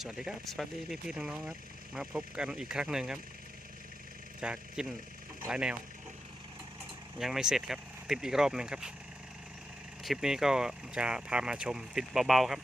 สวัสดีครับ สวัสดีพี่พี่ๆน้องๆครับ มาพบกันอีกครั้งหนึ่งครับ จากจิ้นหลายแนว ยังไม่เสร็จครับ ติดอีกรอบหนึ่งครับ คลิปนี้ก็จะพามาชมติดเบาๆครับ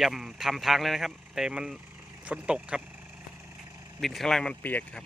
ย่ำทำทางเลยนะครับ แต่มันฝนตกครับ ดินข้างล่างมันเปียกครับ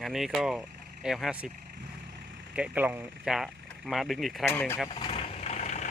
งานนี้ก็ L50 แกะกล่องจะมาดึงอีกครั้งหนึ่งครับ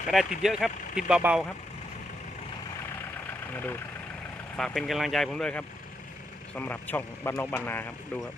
ไม่ได้ติดเยอะครับ ติดเบาๆครับ มาดู ฝากเป็นกำลังใจผมด้วยครับสำหรับช่องบ้านนอกบ้านนาครับ ดูครับ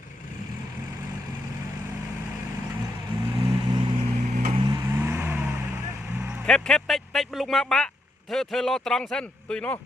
แคบแคบเตะเตะลูกมาบะเธอเธอรอตรองสั้นตุยเนาะ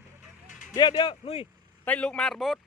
เดี๋ยวเดี๋ยวนุ้ยเตะลูกมาระบด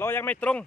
รอยังไม่ตรง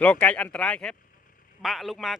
โลกไกลอันตรายครับบะลูกมาก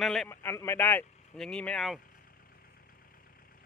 นั่นแหละอันไม่ได้ อย่างนี้ไม่เอา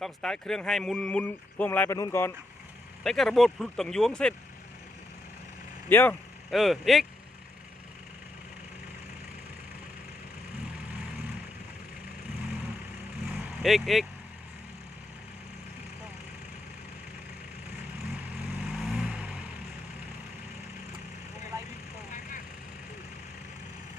ต้องสตาร์ทเครื่องให้มุนมุนพวงมาลัยไปนู่นก่อน แต่ก็ระบดพลุดต้องยวงเสร็จ เดี๋ยว เออ อีก อีกอีก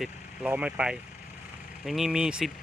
ติดล้อไม่ไป อย่างนี้มีสิทธิ์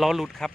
ล้อหลุดครับ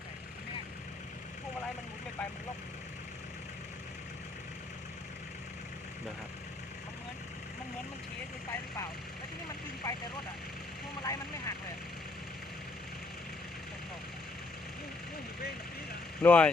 พวงมาลัยมันหมุนไม่ไปมันล็อกนะครับมันเหมือนมันเหมือนมันเฉียเกินไปหรือเปล่าแล้วทีนี้มันดึงไปแต่รถอะพวงมาลัยมันไม่หักเลยนี่นี่เว้งแบบนี้นะหน่วย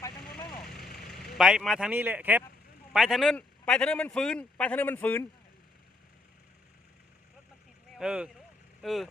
ไปทางนู้นไหมหรอไปมาทางนี้เลยครับไปทางนู้นไปทางนู้นมันฝืน ไปทางนู้นมันฝืนรถมันติดแนวเออ เออ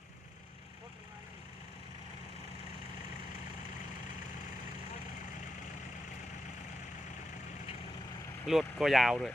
ลวดก็ยาวด้วย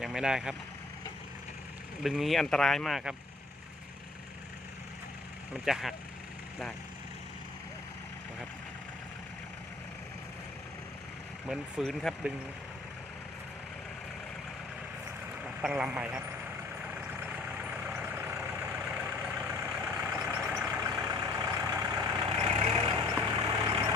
ยังไม่ได้ครับ ดึงนี้อันตรายมากครับ มันจะหักได้นะครับ เหมือนฝืนครับดึง ตั้งลำใหม่ครับ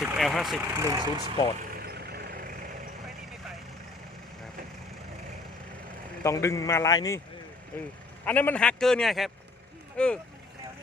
50 L 50 10 Sport ไปนี่ไม่ไปนะครับต้องดึงมาลายนี้เอออันนั้นมันหักเกินไงครับ เออ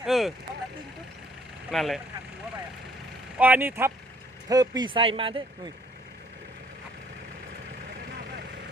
เออพอแต่ดึงปุ๊บนั่นแหละมันหักหัวไปอะอ๋ออันนี้ทับ เธอปีใส่มาเด้นุ้ย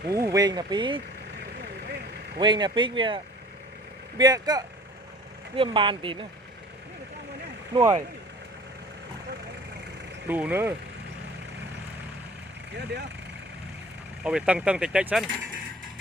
อู้เวงนะปีกเวงนะปีกเบียเบียก็เรียมบานตีนะนี่เดี๋ยวจะเอามาเนี่ยหน่วย ดูเนอะเดี๋ยวเดี๋ยวเอาไปตั้งตั้งแต่ใจฉัน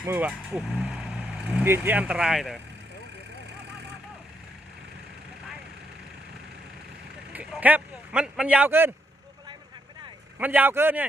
มือว่ะอู้เบียงที่อันตรายเลยแคบมันมันยาวเกินพวงมาลัยมันหักไม่ได้มันยาวเกินไง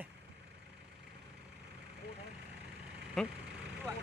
หึดูอะ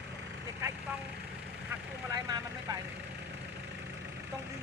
เด็กไก่ต้องหักพวงมาลัยมา มันไม่ไปเลยต้องดึง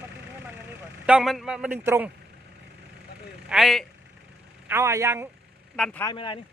มาดึงให้มันอันนี้ก่อนต้องมันมันมันดึงตรงมาดึงไอเอาอะยางดันท้ายไม่ได้นี่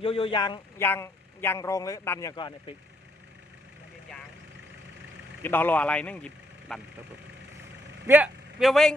โยโยยางยางยางรองเลยดันอย่างก่อนเนี่ยปิดมันเป็นยางจะดอรออะไรนั่งหยิบดันปุ๊บปุ๊บเบี้ยเบี้ยเวง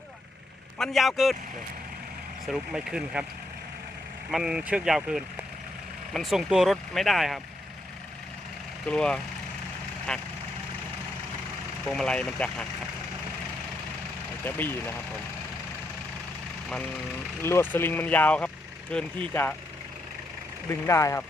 มันยาวเกินสรุปไม่ขึ้นครับ มันเชือกยาวเกิน มันทรงตัวรถไม่ได้ครับ กลัวหักพวงมาลัยมันจะหักครับมันจะบี้นะครับผม มันลวดสลิงมันยาวครับ เกินที่จะดึงได้ครับ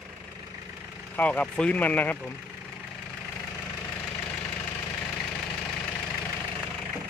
เข้ากับฟื้นมันนะครับผม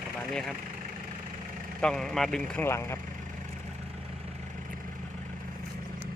ประมาณนี้ครับ ต้องมาดึงข้างหลังครับ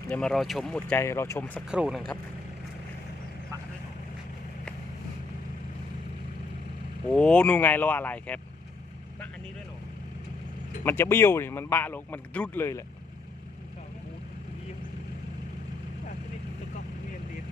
เดี๋ยวมารอชมอดใจรอชมสักครู่หนึ่งครับปะด้วยโอ้นูไงรออะไรครับปะอันนี้ด้วยหนูมันจะเบี้ยวนี่มันบ้าลงมันรุดเลยแหละก็มูดยิ้มอะทีนี้จะก็เมียนดีด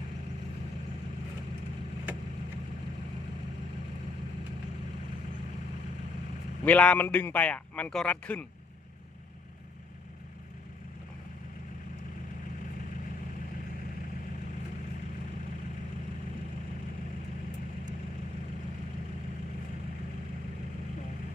เวลามันดึงไปอะ มันก็รัดขึ้น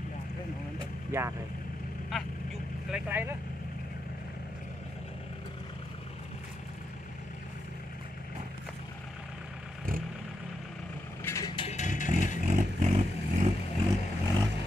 อยากเล่นของมัน ยากเลยอะอยู่ไกลๆนะ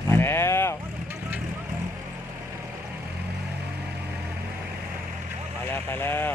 ไปแล้วไปแล้วไปแล้ว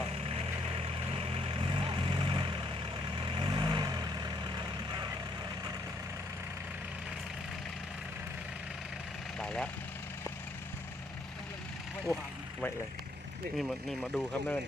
ไปแล้ว โอ้ไว้เลย นี่มานี่มาดูครับเนิน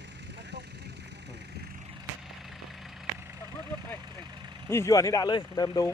นี่อยู่อันนี้ดะเลย เดิมดู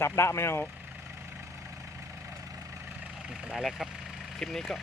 สับดะไม่เอาได้แล้วครับ คลิปนี้ก็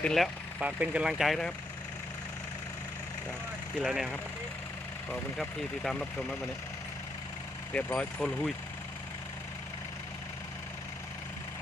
ขึ้นแล้วฝากเป็นกำลังใจนะครับที่ไรเนี่ยครับ ขอบคุณครับที่ติดตามรับชมครับวันนี้ เรียบร้อยโทรหุย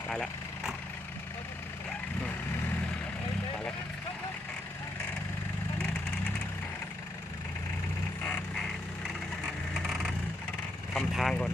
ได้แล้วอืมไปแล้วครับ ทำทางก่อน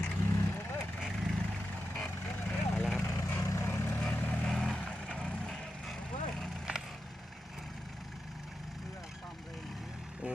ไปแล้วครับเว้ยเรือความเร็วโอ้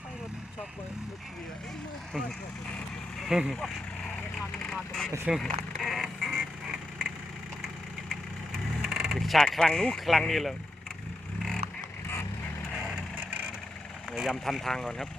ให้รถชอบเลยรถเรือเอ้ยไม่ไม่ไม่ไม่มันมันตรงนี้ฉากคลังนู้นคลังนี้เลย พยายามทำทางก่อนครับ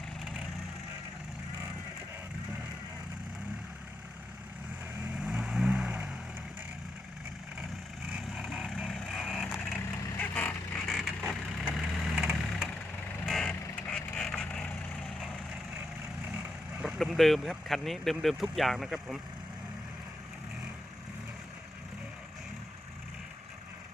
รถเดิมๆครับคันนี้เดิมๆทุกอย่างนะครับผม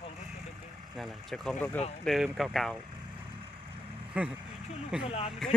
ของรถเดิมนั่นแหละเจ้าของรถก็เดิมเก่าๆช่วงลูก โบราณเว้ย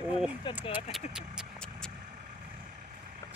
โอ้ จนเกิดๆ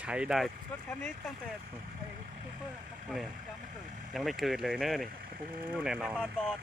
ใช้ได้ รถคันนี้ตั้งแต่ไอ้ซูเปอร์เนี่ย ยังไม่เกิดยังไม่เกิดเลยเนอะนี่โอ้แน่นอนบอดบอด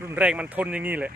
รุ่นแรกมันทนอย่างนี้เลย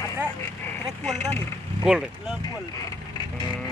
อันนี้อันนี้ควรแล้วนี่กวนเลย เลิกควร อืม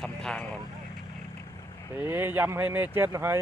ทำทางก่อนเอ๊ ยย้ำให้เนเจ็ดหน่อย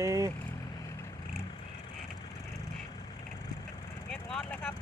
เก็บงอนแล้วครับ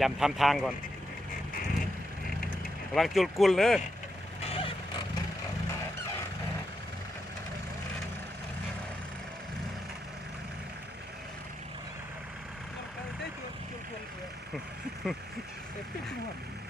ย้ำทำทางก่อนระวังจุลกุลเนอะมันก็ได้จุดจุดควรเ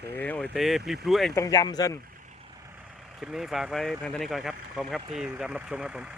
เต้โอ้ยเต้ปลีปลูเองต้องย้ำซันคลิปนี้ฝากไว้เพียงเท่านี้ก่อนครับขอบคุณครับที่ตามรับชมครับผม